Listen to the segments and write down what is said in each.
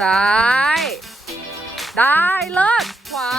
ซ้าย ได้เลิศขวา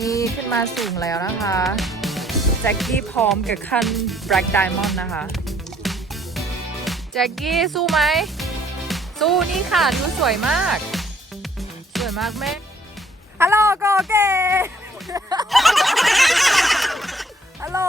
นี่ขึ้นมาสูงแล้วนะคะ แจ็คกี้พร้อมกับขั้น Black Diamond นะคะ แจ็คกี้สู้ไหม สู้นี่ค่ะดูสวยมาก สวยมากแม่ฮัลโหลโกเกฮัลโหล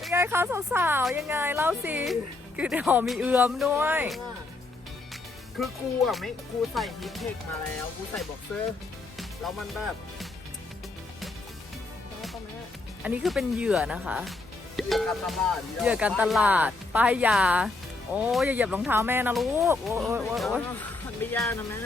ยังไงคะสาวๆยังไงเล่าสิ คือเดี๋ยวมีเอื้อมด้วย คือกูอะไม่กูใส่ฮิตเทคมาแล้ว กูใส่บ็อกเซอร์ แล้วมันแบบอันนี้คือเป็นเหยื่อนะคะ เหยื่อการตลาดเหยื่อการตลาด ป้ายยา โอ้ยอย่าเหยียบรองเท้าแม่นะลูก โอ้ยโอ้ยโอ้ยโอ้ยมันไม่ยากนะแม่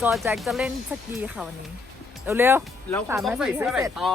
จอแจ็คจะเล่นสกีค่ะวันนี้ เร็วแล้วกูต้องใส่เสื้อไหนต่อ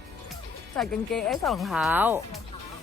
ๆใส่กางเกงไอ้ใส่รองเท้า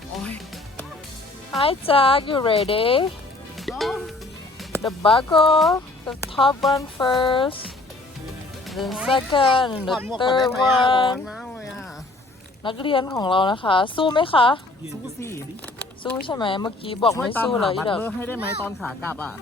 โอ้ย Hi Jack you ready the buckle the top one first then second ถอ the ดหมวกก่อนได้ third ไหมอะร้อน one มากเลยอะนักเรียนของเรานะคะ สู้ไหมคะ สู้สิดิสู้ใช่ไหมเมื่อกี้บอกไม่สู้แล้วอีบัตเด็กเตอร์ให้ได้ไหมตอนขากลับอะ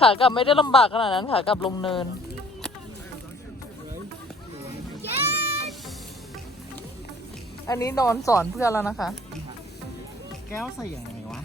ขากลับไม่ได้ลำบากขนาดนั้นขากลับลงเนิน อันนี้นอนสอนเพื่อนแล้วนะคะ แก้วใส่ยังไงวะ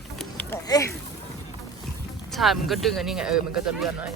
ใช่ มึงก็ดึงอันนี้ไง เออ มันก็จะเลื่อนไว้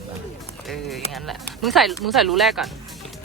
เออ อย่างนั้นแหละ มึงใส่ มึงใส่รูแรกก่อน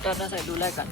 ตอนนั้นใส่รูแรกก่อน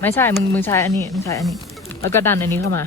ไม่ใช่ มึง มึงใช้อันนี้ มึงใช้อันนี้ แล้วก็ดันอันนี้เข้ามา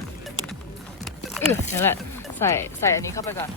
เออนั่นแหละ ใส่ ใส่อันนี้เข้าไปก่อน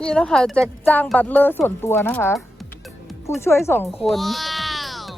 นี่นะคะแจ็คจ้างบัตเลอร์ส่วนตัวนะคะ ผู้ช่วยสองคน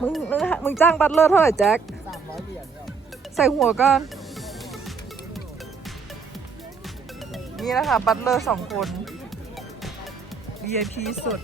มึง มึง มึงจ้างบัตเลอร์เท่าไหร่แจ็คสามร้อยเหรียญเนี่ยใส่หัวก่อน นี่นะคะบัตเลอร์สองคน VIP สุด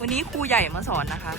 วันนี้ครูใหญ่มาสอนนะคะ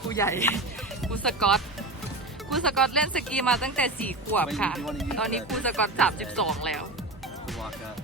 ครูใหญ่ ครูสกอต ครูสกอตเล่นสกีมาตั้งแต่สี่ขวบค่ะ ตอนนี้ครูสกอตสามสิบสองแล้ว walk up.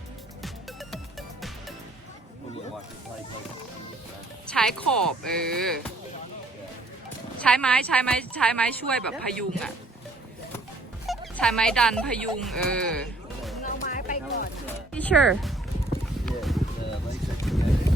When you walk, it's like, like ใช้ขอบเออ ใช้ไม้ใช้ไม้ใช้ไม้ช่วยแบบพยุงอะใช้ไม้ดันพยุงเออเอาไม้ไปก่อน teacher yeah, the legs are together.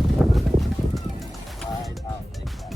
Slide out like that.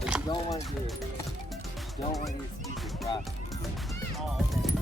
But you don't want your, you don't want your skis to drop. Oh, okay.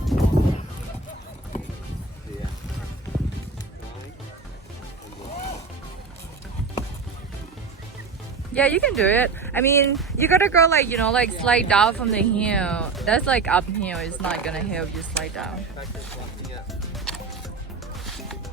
yeah you can do it I mean you gotta go like you know like slide down from the hill that's like uphill it's not gonna help you slide down Practice walking up.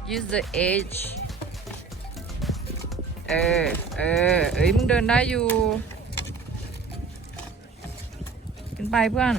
use the edge เออ เออ เอ้ยมึงเดินได้อยู่ ขึ้นไปเพื่อน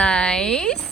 nice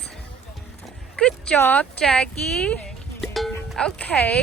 good job Jackie okay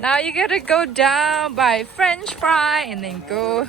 now you gotta go down by french fry and then go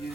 You,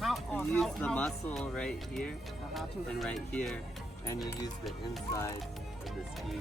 How, you use the muscle right here and right here, and you use the inside of the ski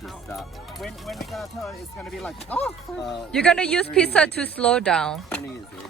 to stop. when, when we gonna turn, it's gonna be like, oh, Uh, you're gonna use pizza to slow down Turning is later.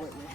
wait, wait.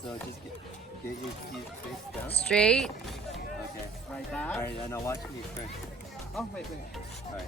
So just get, get your feet face down. straight Okay. Right back. Alright, now watch me first. Oh, wait, wait. Alright.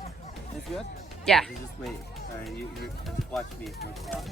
It's good? yeah You just wait. Alright, you, you just watch me for a while.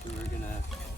So we're gonna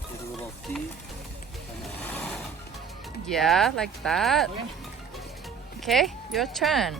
get a little C. and then- Yeah, like that. Okay. Okay, your turn.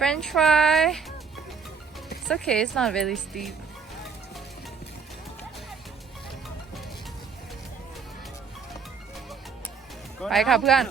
French fry. It's okay, it's not really steep. Go ไปค่ะ now. เพื่อน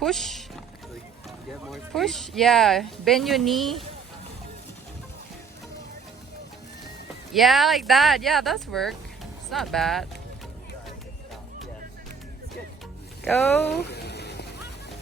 Push, push. Yeah, bend your knee. Yeah, like that. Yeah, that's work. It's not bad. Go.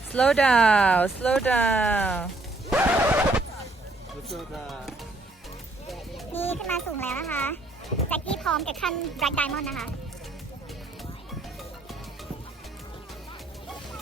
Slow down, slow down. นี่ขึ้นมาสูงแล้วนะคะแจ็คกี้พร้อมกับขั้น Black Diamond นะคะ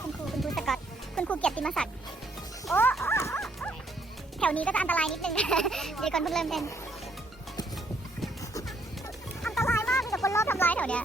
คุณครูคุณครูสกอต คุณครูเกียรติมศักดิ์ แถวนี้ก็จะอันตรายนิดนึง เดี๋ยวก่อนเพิ่งเริ่มเล่น อันตรายมากมีแต่คนรอบทำร้ายแถวเนี้ย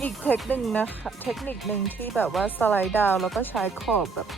เป็นอีกเทคนิคนะคะเทคนิคหนึ่งที่แบบว่าสไลด์ดาวน์แล้วก็ใช้ขอบแบบ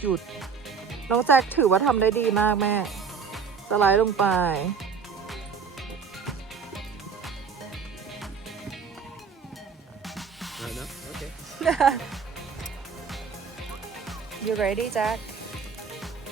หยุด น้องแจ็คถือว่าทำได้ดีมากแม่ สไลด์ลงไป Right now? Okay. You ready, Jack?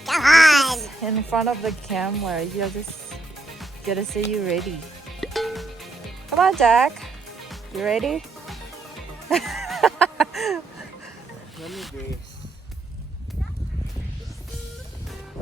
Come on In front of the camera, you just gotta say you ready. Come on, Jack. You ready?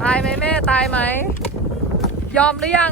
ตายไหมแม่ตายไหม ยอมหรือยัง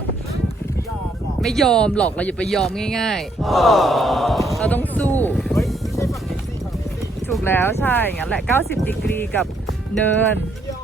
ยอมหรอกไม่ยอมหรอกเราอย่าไปยอมง่ายๆ เราต้องสู้เฮ้ยไม่ใช่ฝั่งนี้สิฝั่งนี้สิถูกแล้วใช่งั้นแหละ 90 ดีกรีกับเนิน ล้ว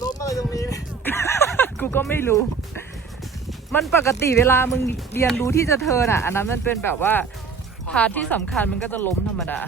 กูมอะไรตรงนี้กูก็ไม่รู้ มันปกติเวลามึงเรียนรู้ที่จะเทิร์นอะ อันนั้นมันเป็นแบบว่า พาร์ทที่สำคัญมันก็จะล้มธรรมดา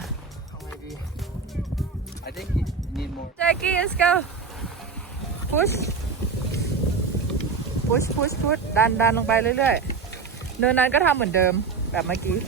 ทำไงดี I think you need more. Jackie let's go push push push push ดันดันลงไปเรื่อยๆ เนินนั้นก็ทำเหมือนเดิม แบบเมื่อกี้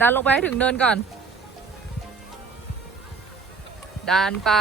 ดันลงไปให้ถึงเนินก่อน ดันไป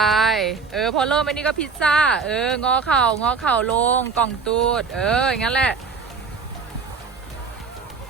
เออ พอเริ่มไอ้นี่ก็พิซซ่า เออ งอเข่า งอเข่าลง กล่องตูด เออ อย่างนั้นแหละ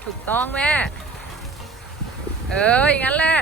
ถูกต้องแม่ เออ อย่างนั้นแหละ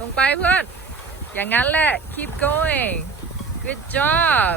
ลงไปเพื่อน อย่างนั้นแหละ keep going good job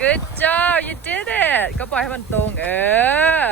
good job you did it ก็ปล่อยให้มันตรง เออ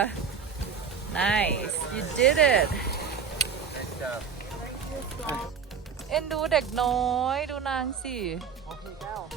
nice you did it เอ็นดูเด็กน้อย ดูนางสิ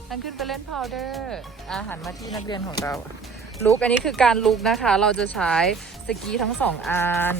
นางขึ้นไปเล่นพาวเดอร์ อาหันมาที่นักเรียนของเราลุกอันนี้คือการลุกนะคะ เราจะใช้สกีทั้งสองอัน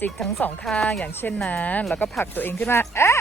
จิกทั้งสองข้างอย่างเช่นนั้น แล้วก็ผลักตัวเองขึ้นมาเอ๊ะ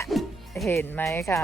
เห็นไหมคะ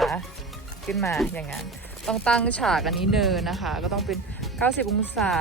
ขึ้นมาอย่างนั้น ต้องตั้งฉากอันนี้เนินนะคะ ก็ต้องเป็น 90 องศา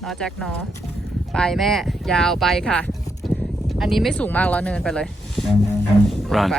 เนาะแจ็คเนาะไปแม่ ยาวไปค่ะ อันนี้ไม่สูงมากแล้วเนินไปเลย Run ไป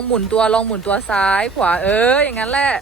ออลองหมุนตัวลองหมุนตัวซ้ายขวาเออ อย่างนั้นแหละ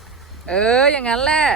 เออ อย่างนั้นแหละ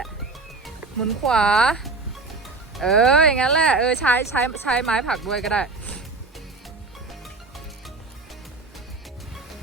หมุนขวา เออ อย่างนั้นแหละ เออ ใช้ใช้ใช้ไม้ผักด้วยก็ได้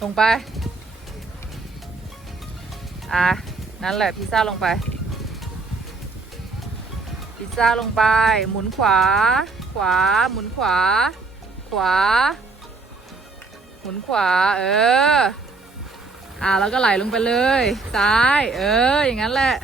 ลงไป อะ นั่นแหละพิซซ่าลงไป พิซซ่าลงไป หมุนขวา ขวา หมุนขวา ขวา หมุนขวา เออ อ่าแล้วก็ไหลลงไปเลย ซ้าย เออ อย่างนั้นแหละ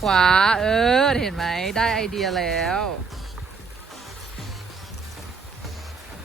ขวา เออ เห็นไหมได้ไอเดียแล้ว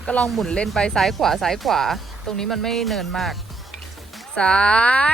ก็ลองหมุนเล่นไปซ้ายขวาซ้ายขวา ตรงนี้มันไม่เนินมาก ซ้า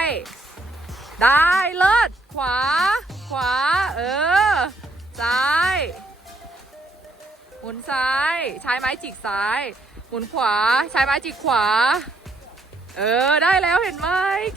ย ได้เลิศขวา ขวา เออ ซ้าย หมุนซ้าย ใช้ไม้จิกซ้าย หมุนขวา ใช้ไม้จิกขวา เออได้แล้วเห็นไหม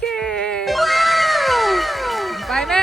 เก่งไปแม่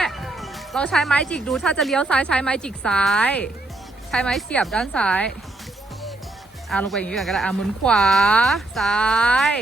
เราใช้ไม้จิกดูถ้าจะเลี้ยวซ้ายใช้ไม้จิกซ้าย ใช้ไม้เสียบด้านซ้ายอะลงไปอย่างนี้ก่อนก็ได้อะหมุนขวาซ้าย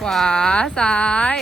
ขวาซ้าย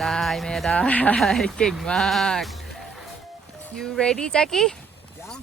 ได้แม่ได้ เก่งมาก you ready Jackie ยัง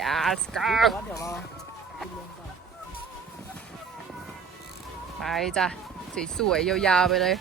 yes แต่ go ว่าเดี๋ยวเรา ไปจ้ะสวยๆยาวๆไปเลย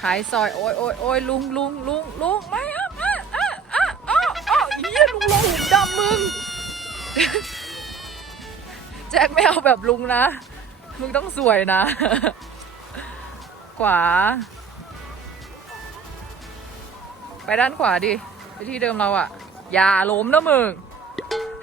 ท้ายซอยโอ้ยโอ้ยโอ้ยลุงลุงลุงลุงไม่อะอะอะอะอ้ออ้อเฮีลุงลงหุมดำมึง แจ็คไม่เอาแบบลุงนะ มึงต้องสวยนะ ขวา ไปด้านขวาดิไปที่เดิมเราอะอย่าล้มนะมึง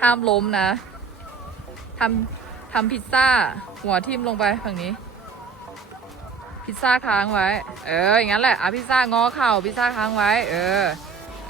ห้ามล้มนะทำทำพิซซ่า หัวทิ่มลงไปฝั่งนี้ พิซซ่าค้างไว้ เออ อย่างนั้นแหละอะพิซซ่างอเข่าพิซซ่าค้างไว้ เออ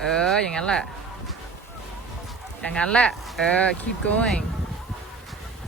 เออ อย่างนั้นแหละ อย่างนั้นแหละ เออ keep going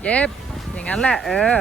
เย็บ อย่างนั้นแหละ เออ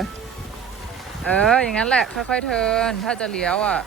เออ อย่างนั้นแหละ ค่อยๆเทิร์นถ้าจะเลี้ยวอะ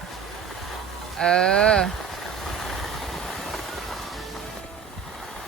เออ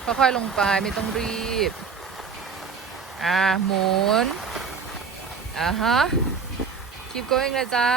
ค่อยๆลงไปไม่ต้องรีบ อ่าหมุนอ่าฮะ keep going เลยจ้า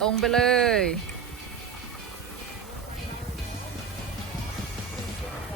ตรงไปเลย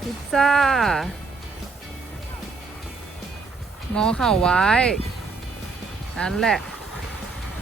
พิซซ่า งอเข่าไว้ นั่นแหละ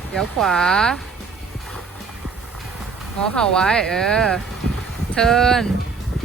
เดี๋ยวขวา งอเข่าไว้ เออ เทิร์น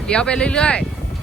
เลี้ยวไปเรื่อย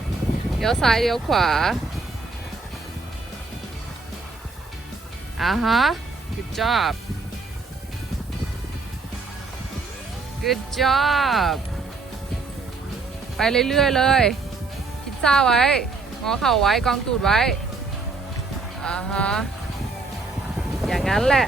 ๆ เลี้ยวซ้าย เลี้ยวขวาอ่าฮะ good job good job ไปเรื่อยๆเลยพิซซ่าไว้ งอเข่าไว้ กองตูดไว้ อ่าฮะ อย่างนั้นแหละ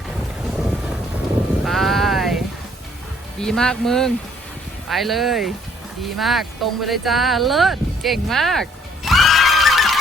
ไป ดีมากมึง ไปเลย ดีมาก ตรงไปเลยจ้า เลิศ เก่งมาก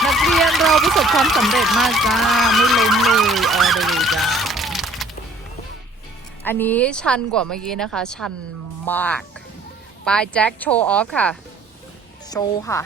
นักเรียนเราประสบความสำเร็จมากจ้า ไม่ล้มเลยออเดยจ้า อันนี้ชันกว่าเมื่อกี้นะคะ ชันมากปลายแจ็คโชว์ออฟค่ะ โชว์ค่ะ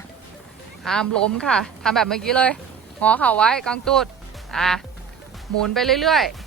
ห้ามล้มค่ะทำแบบเมื่อกี้เลยงอเข่าไว้กางตูดอะ หมุนไปเรื่อยๆ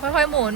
ค่อยๆ หมุน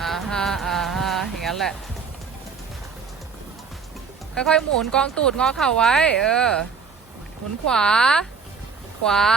อ่าฮะอ่าฮะอย่างนั้นแหละ ค่อยๆ หมุนกองตูดงอเข่าไว้ เออ หมุนขวา ขวา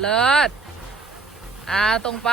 เลิศ อ่า ตรงไป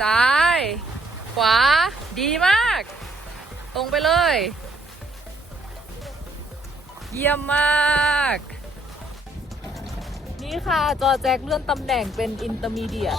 ซ้าย ขวา ดีมาก ตรงไปเลย เยี่ยมมาก นี่ค่ะ จอแจ็คเลื่อนตำแหน่งเป็นอินเตอร์มีเดียต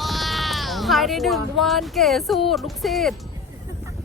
ภายในหนึ่งวันเก๋สูตรลูกศิษย์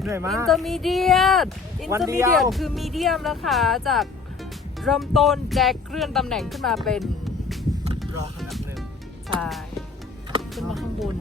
เหนื่อยมาอินก เตอร์มีเดียตอินวันเตอร์เดีมียว เดียตคือมีเดียมนะคะ จากเริ่มต้นแจ็คเลื่อนตำแหน่งขึ้นมาเป็นรอขนาดหนึ่ง ใช่ขึ้นมาข้างบน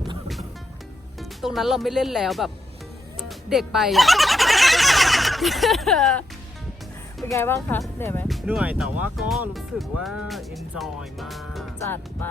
ตรงนั้นเราไม่เล่นแล้วแบบ เด็กไปอะ เป็นไงบ้างคะเหนื่อยไหมเหนื่อยแต่ว่าก็รู้สึกว่า enjoy มาก จัดไป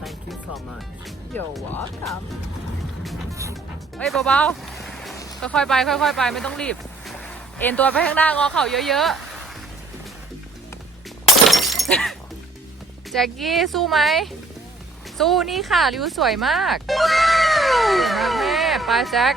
thank you so much You're welcome เฮ้ยเบาๆ ค่อยๆไป ค่อยๆไปไม่ต้องรีบ เอ็นตัวไปข้างหน้างอเข่าเยอะๆ แจ็กกี้สู้ไหม สู้นี่ค่ะ ริวสวยมากสวยมากแม่ไปแจ็ค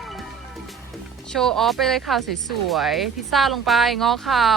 โชว์ออฟไปเลยค่ะสวยๆพิซซ่าลงไปงอเข่า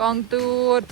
กองตูด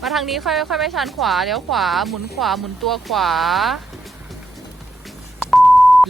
มาทางนี้ค่อยค่อยไม่ชันขวาเลี้ยวขวาหมุนขวาหมุนตัวขวา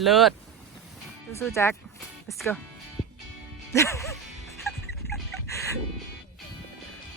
เลิศสู้ๆแจ็ค let's go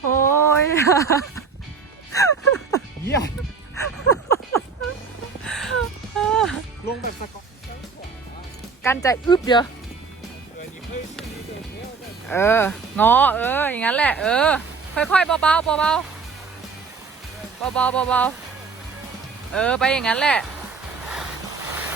โอ้ย เยี่ยม กันใจอึบเดียวเอองอเออ อย่างนั้นแหละ เออ ค่อยๆเบาๆเบาๆเบาๆเบาๆเออ ไปอย่างนั้นแหละ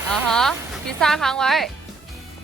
อ่าฮะพิซซ่าค้างไว้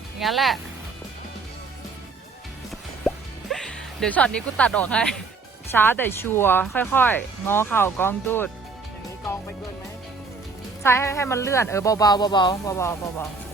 อย่างนั้นแหละ เดี๋ยวช็อตนี้กูตัดออกให้ ช้าแต่ชัวร์ค่อยๆงอเข่ากองตูดอย่างนี้กองไปเกินไหมใช่ให้ให้มันเลื่อน เออเบาๆเบาๆเบาๆเบาๆ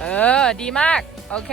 เออ ดีมาก โอเค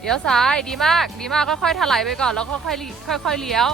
เลี้ยวซ้าย ดีมาก ดีมาก ค่อยๆถลายไปก่อน แล้วค่อยๆค่อย ๆ เลี้ยว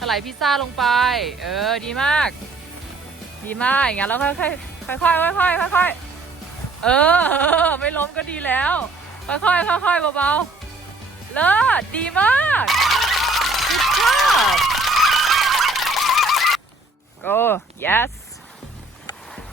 ถลายพิซซ่าลงไป เออ ดีมาก ดีมาก อย่างนั้นแล้วค่อยๆค่อยๆค่อยๆค่อยๆเออ ไม่ล้มก็ดีแล้ว ค่อยๆค่อยๆเบาๆ เลิศ ดีมาก good job go yes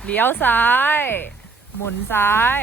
เลี้ยวซ้าย หมุนซ้าย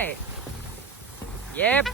เย็บ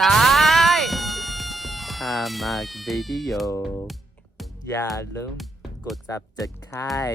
ซ้ายถ้ามาวิดีโอ อย่าลืมกดจับจัดค่าย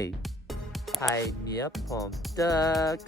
ให้เมียผมเด้อ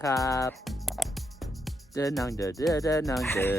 ครับเด้อน้องเด้อเด้อเด้อน้องเด้อ